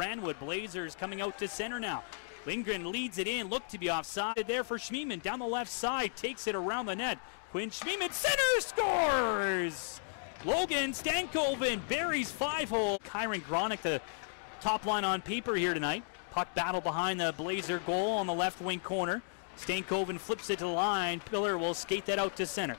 Brandwood Blazers coming out to center now. Lindgren leads it in, looked to be offside there for Schmiemann. Down the left side, takes it around the net. Quinn Schmiemann, center scores! Logan Stankoven buries five hole. Kyron Gronick, the top line on paper here tonight. Puck battle behind the Blazer goal on the left wing corner. Stankoven flips it to the line. Pillar will skate that out to center.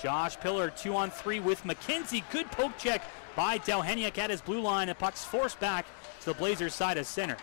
Josh Pillar two on three with McKenzie. Good poke check by Delheniak at his blue line. And puck's forced back to the Blazers side of center.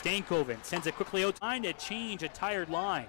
Stankoven sends it quickly out. Trying to change a tired line.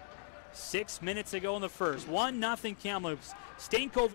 Six minutes ago in the first. One nothing Kamloops. Stankoven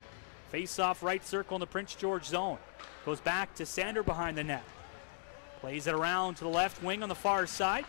face off right circle in the Prince George zone. Goes back to Sander behind the net. Plays it around to the left wing on the far side.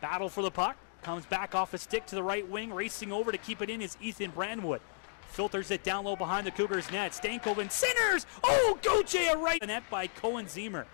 Battle for the puck. Comes back off a stick to the right wing. Racing over to keep it in is Ethan Brandwood. Filters it down low behind the Cougars net. Stankoven centers. Oh, Goche a right The net by Cohen Zemer.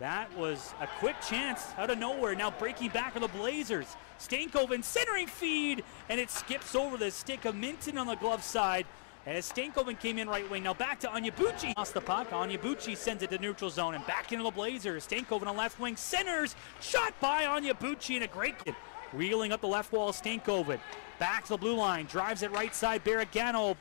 That was a quick chance out of nowhere. Now breaking back on the Blazers. Stankoven centering feed, and it skips over the stick of Minton on the glove side. As Stankoven came in right wing. Now back to Onyebuchi. Lost the puck. Onyebuchi sends it to neutral zone and back into the Blazers. Stankoven on left wing. Centers. Shot by Onyebuchi and a great kid. Wheeling up the left wall. Stankoven. Back to the blue line. Drives it right side. Baragano.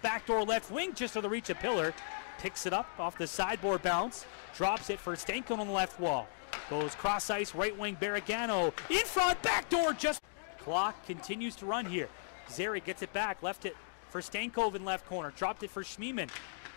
Backdoor left wing just to the reach of Pillar. Picks it up off the sideboard bounce. Drops it for Stankoven on the left wall. Goes cross ice. Right wing. Baragano. In front. Backdoor just. Clock continues to run here. Zary gets it back. Left it for Stankoven left corner. Dropped it for Schmiemann.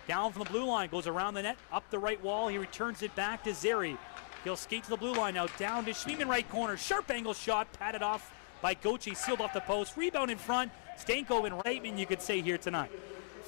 Down from the blue line, goes around the net, up the right wall. He returns it back to Zary. He'll skate to the blue line now, down to Schmiemann right corner. Sharp angle shot, patted off by Goche, sealed off the post. Rebound in front. Stankoven right in, you could say here tonight.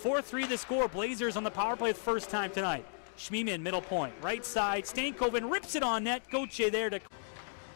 4-3 the score. Blazers on the power play the first time tonight. Schmiemann middle point, right side. Stankoven rips it on net. Goche there to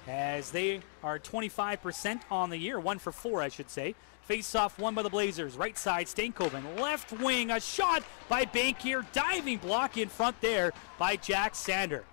as they are 25% on the year, one for four, I should say. Face off one by the Blazers. Right side, Stankoven. Left wing, a shot by Bankier. Diving block in front there by Jack Sander.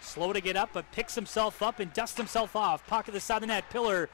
Slow to get up, but picks himself up and dusts himself off. Pocket the side of the net. Pillar.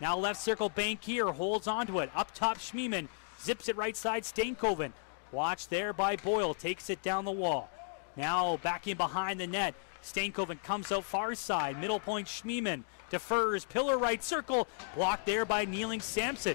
Now left circle, Bankier holds onto it. Up top, Schmiemann. Zips it right side, Stankoven. Watch there by Boyle. Takes it down the wall. Now back in behind the net. Stankoven comes out far side. Middle point, Schmiemann. Defers. Pillar right circle. Blocked there by kneeling Sampson.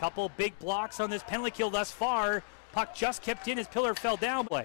Couple big blocks on this penalty kill thus far. Puck just kept in as Pillar fell down. Play.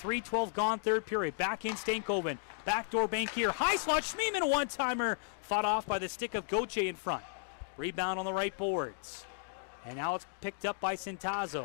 3-12 gone third period. Back in Stankoven. Backdoor bank here. High slot. Schmiemann one-timer. Fought off by the stick of Goche in front. Rebound on the right boards. And now it's picked up by Centazzo.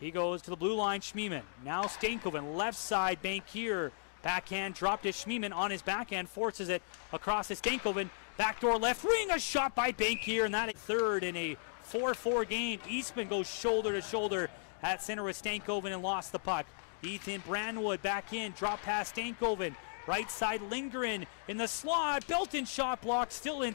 He goes to the blue line, Schmiemann. Now Stankoven, left side, Bankier. Backhand dropped to Schmiemann on his backhand, forces it across to Stankoven. Backdoor left wing, a shot by Bankier, and that is third in a 4-4 game. Eastman goes shoulder to shoulder at center with Stankoven and lost the puck. Ethan Brandwood back in, drop past Stankoven. Right side Lindgren in the slot. Belton shot block, still in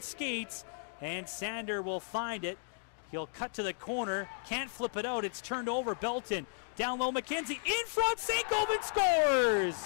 skates. And Sander will find it. He'll cut to the corner. Can't flip it out. It's turned over. Belton. Down low, McKenzie. In front, Stankoven scores!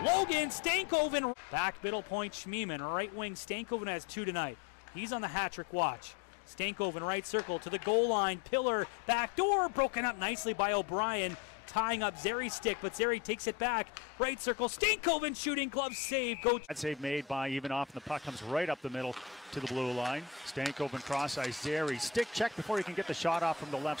Logan Stankoven. Back middle point, Schmiemann. Right wing, Stankoven has two tonight. He's on the hat trick watch. Stankoven right circle to the goal line. Pillar back door broken up nicely by O'Brien. Tying up Zary's stick, but Zary takes it back. Right circle. Stankoven shooting glove save. Go. That save made by even off, and the puck comes right up the middle to the blue line. Stankoven cross ice. Zary stick check before he can get the shot off from the left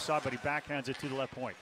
side, but he backhands it to the left point.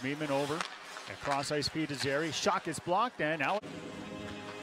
Schmiemann over. And cross ice feed to Zary. Shot is blocked and now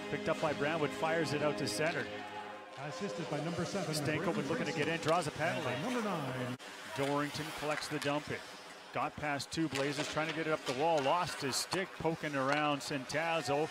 picked up by Brandwood. Fires it out to center. Assisted by number seven. Stankoven looking to get in, draws a penalty. Number nine. Dorrington collects the dump it. Got past two Blazers, trying to get it up the wall. Lost his stick, poking around Centazzo.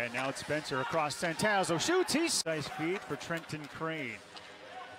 And now it's Spencer across Centazzo. Shoots, he's nice feed for Trenton Crane.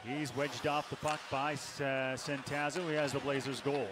He's wedged off the puck by uh, Centazzo. He has the Blazers goal.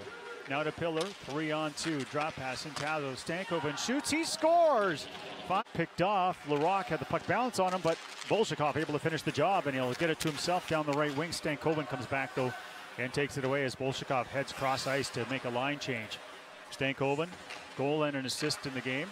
Now to Pillar, three on two. Drop pass, Centazzo. Stankoven shoots, he scores! Picked off. Larocque had the puck bounce on him, but Bolshakov able to finish the job, and he'll get it to himself down the right wing. Stankoven comes back, though, and takes it away as Bolshakov heads cross ice to make a line change. Stankoven, goal and an assist in the game.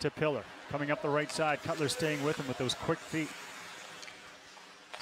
To Pillar, coming up the right side. Cutler staying with him with those quick feet.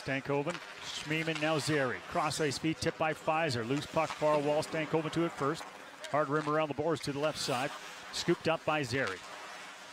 Stankoven, Schmiemann, now Zary. Cross ice feet tipped by Fizer. Loose puck far wall. Stankoven to it first. Hard rim around the boards to the left side. Scooped up by Zary.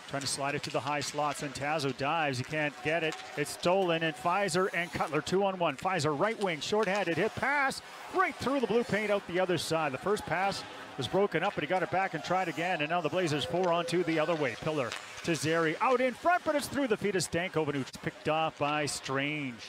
Trying to slide it to the high slots, and Tazo dives. He can't get it. It's stolen, and Fizer and Cutler two on one. Fizer right wing, short-handed hit pass right through the blue paint out the other side. The first pass was broken up, but he got it back and tried again. And now the Blazers four on two the other way. Pillar to Zary out in front, but it's through the feet of Stankoven, who's picked off by Strange.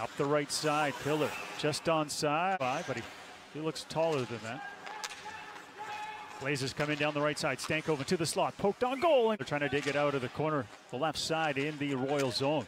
Up the right side, Pillar just on side, but he, he looks taller than that. Blazers coming down the right side. Stankoven to the slot. Poked on goal. And they're trying to dig it out of the corner, the left side in the Royal zone.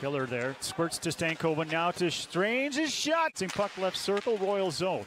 Killer there. Squirts to Stankoven. Now to Strange. His shot. Puck left circle. Royal zone.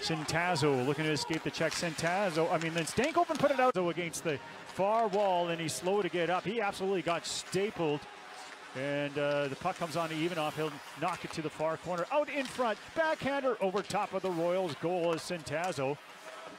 Centazzo looking to escape the check. Centazzo. I mean, then Stankoven put it out though against the far wall, and he's slow to get up. He absolutely got stapled. And uh, the puck comes on to Ivanov. He'll knock it to the far corner. Out in front. Backhander over top of the Royals. Goal is Centazzo.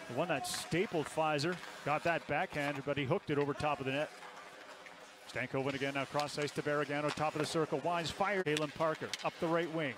The one that stapled Fizer. Got that backhand, but he hooked it over top of the net. Stankoven again now cross ice to Baragano, top of the circle. Winds fire. Kalen Parker up the right wing.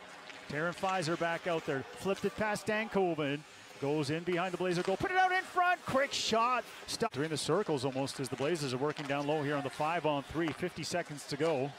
Taryn Fizer back out there. Flipped it past Stankoven. Goes in behind the Blazer goal. Put it out in front. Quick shot. Stop. During the circles almost as the Blazers are working down low here on the five on three. 50 seconds to go.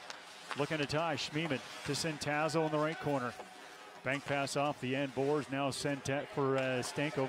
Looking to tie. Schmiemann to Centazzo in the right corner. Bank pass off the end. Boers now sent for uh, Stankoven.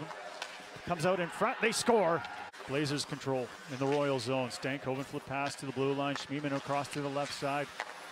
Comes out in front. They score. Blazers control in the Royal zone. Stankoven flip pass to the blue line. Schmiemann across to the left side.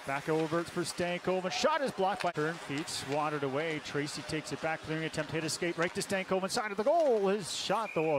Back over for Stankoven. Shot is blocked by turn feet. Swatted away. Tracy takes it back. Clearing attempt. Hit escape right to Stankoven. Side of the goal. His shot though.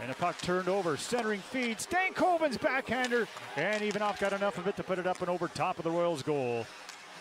And a puck turned over. Centering feed. Stankoven's backhander. And Ivanov got enough of it to put it up and over top of the Royals goal.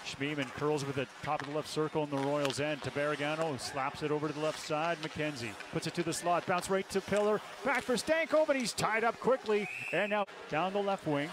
Schmiemann curls with it, top of the left circle in the Royals end to Baragano, slaps it over to the left side. McKenzie puts it to the slot, bounce right to Pillar, back for Stankoven, he's tied up quickly, and now down the left wing.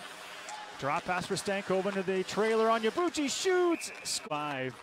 Drop pass for Stankoven to the trailer Onyebuchi, shoots! Five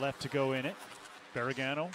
left to go in it. Baragano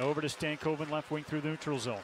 over to Stankoven, left wing through the neutral zone.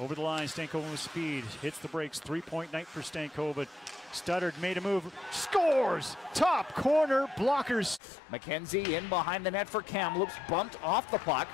Over the line, Stankoven with speed, hits the brakes, three-point night for Stankoven. Stuttered, made a move, scores! Top corner, blockers. McKenzie in behind the net for Kamloops, bumped off the puck.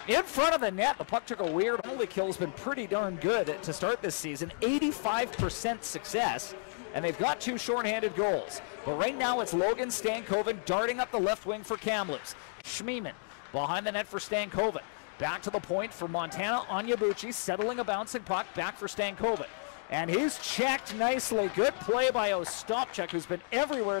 In front of the net, the puck took a weird penalty kill. Has been pretty darn good to start this season. 85% success, and they've got two shorthanded goals. But right now, it's Logan Stankoven darting up the left wing for Kamloops. Schmiemann behind the net for Stankoven. Back to the point for Montana Onyebuchi, settling a bouncing puck back for Stankoven. And he's checked nicely. Good play by Ostapchuk, who's been everywhere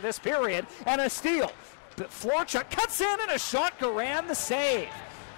this period. And a steal. But Florchuk cuts in and a shot. Garand the save.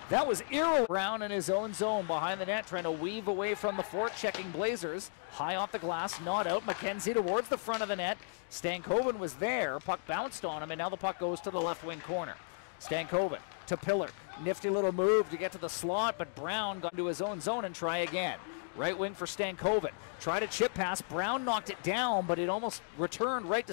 That was Eero Brown in his own zone behind the net, trying to weave away from the fort-checking Blazers. High off the glass, not out. McKenzie towards the front of the net. Stankoven was there. Puck bounced on him, and now the puck goes to the left wing corner. Stankoven to Pillar. Nifty little move to get to the slot, but Brown got into his own zone and try again. Right wing for Stankoven. Tried a chip pass. Brown knocked it down, but it almost returned right to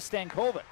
Stankoven.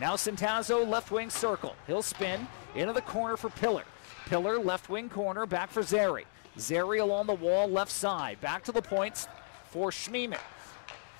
Now Centazzo, left wing circle. He'll spin into the corner for Pillar. Pillar, left wing corner, back for Zary. Zary along the wall, left side. Back to the points for Schmiemann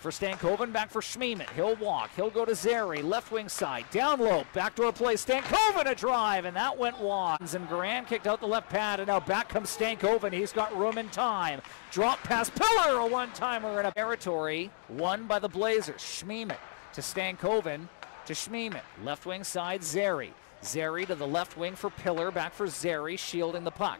for Stankoven, back for Schmiemann. He'll walk. He'll go to Zary, left wing side. Down low, backdoor play. Stankoven a drive, and that went wide. And Garand kicked out the left pad, and now back comes Stankoven. He's got room and time. Drop pass, Pillar, a one-timer in a territory. Won by the Blazers. Schmiemann to Stankoven to Schmiemann. Left wing side, Zary. Zary to the left wing for Pillar, back for Zary, shielding the puck.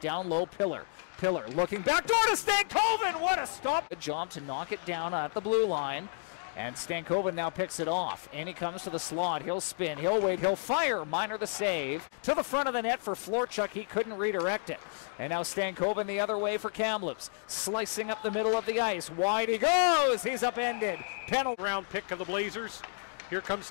Down low, Pillar. Pillar looking back door to Stankoven. What a stop. Good job to knock it down at the blue line. And Stankoven now picks it off. And he comes to the slot. He'll spin. He'll wait. He'll fire. Minor the save. To the front of the net for Florchuk. He couldn't redirect it. And now Stankoven the other way for Kamloops. Slicing up the middle of the ice. Wide he goes. He's upended. Penalty. Round pick of the Blazers. Here comes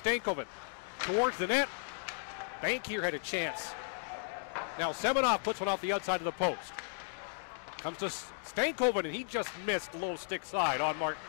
Stankoven. Towards the net. Bankier had a chance. Now Seminoff puts one off the outside of the post. Comes to Stankoven, and he just missed low stick side on Martin.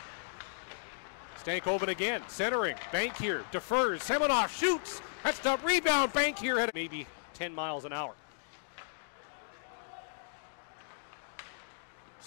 Stankoven again, centering. Bankier defers. Seminoff shoots. That's the rebound. Bankier had maybe 10 miles an hour.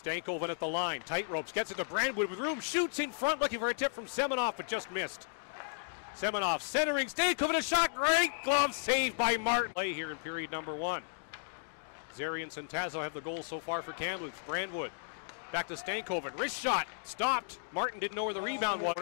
Stankoven at the line. Tight ropes. Gets it to Brandwood with room. Shoots in front. Looking for a tip from Seminoff, but just missed. Seminoff centering. Stankoven a shot. Great glove save by Martin. Play here in period number one. Zary and Centazzo have the goal so far for Kamloops. Brandwood back to Stankoven. Wrist shot stopped. Martin didn't know where the rebound was.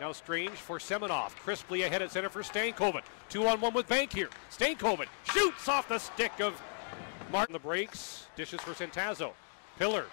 Now Strange for Seminoff. Crisply ahead at center for Stankoven. Two on one with Bankier. Stankoven shoots off the stick of Martin. The breaks. Dishes for Centazzo. Pillar.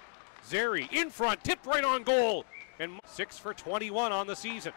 Zary in front. Tipped right on goal. And six for 21 on the season.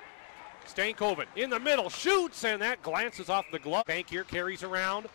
Stankoven in the middle. Shoots and that glances off the glove. Bankier carries around.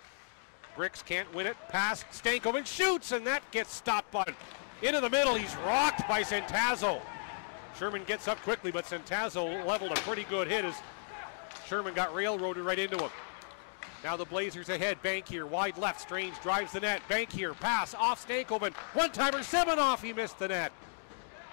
Bricks can't win it. Pass. Stankoven shoots and that gets stopped by. Into the middle. He's rocked by Centazzo. Sherman gets up quickly, but Centazzo leveled a pretty good hit as Sherman got railroaded right into him. Now the Blazers ahead. Bankier, wide left. Strange drives the net. Bankier, pass off Stankoven. One timer, Seminoff. He missed the net.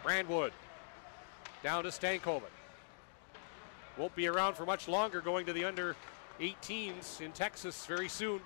Brandwood down to Stankoven. Won't be around for much longer going to the under 18s in Texas very soon.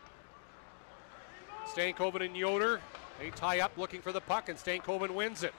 Stankoven and Yoder. They tie up looking for the puck, and Stankoven wins it.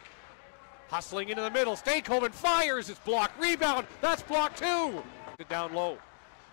Hustling into the middle. Stankoven fires. It's blocked. Rebound. That's blocked too. Down low.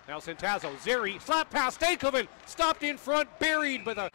Now Centazzo. Zary. Slap pass. Stankoven. Stopped in front. Buried by the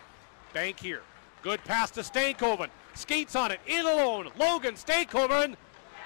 Bankier. Good pass to Stankoven. Skates on it. In alone. Logan Stankoven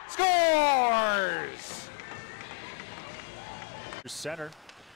scores. Center.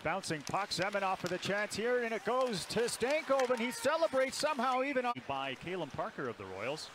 Bouncing puck, Seminoff with a chance here, and it goes to Stankoven. He celebrates somehow even by Kalen Parker of the Royals.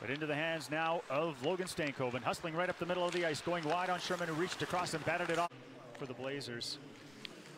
But into the hands now of Logan Stankoven, hustling right up the middle of the ice, going wide on Sherman, who reached across and batted it off for the Blazers.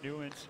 Newens.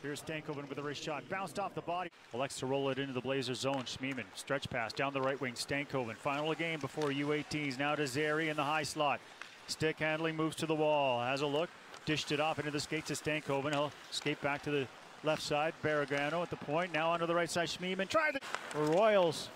Here's Stankoven with a wrist shot, bounced off the body. Elects to roll it into the Blazers zone. Schmiemann, stretch pass down the right wing. Stankoven, final game before U18s. Now to Zary in the high slot. Stick handling moves to the wall, has a look, dished it off into the skates of Stankoven. He'll skate back to the left side. Baragano at the point. Now onto the right side. Schmiemann try the Royals.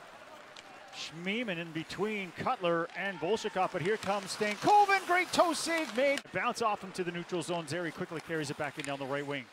Schmiemann in between Cutler and Bolshakov, but here comes Stankoven. Great toe save made. Bounce off him to the neutral zone. Zary quickly carries it back in down the right wing.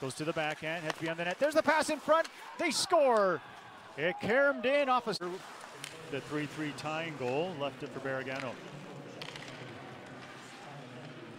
Goes to the backhand, heads beyond the net. There's the pass in front. They score. It caromed in off a the 3-3 tying goal. Left it for Baragano.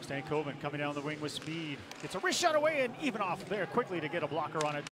Stankoven coming down the wing with speed. It's a wrist shot away and even off there quickly to get a blocker on it.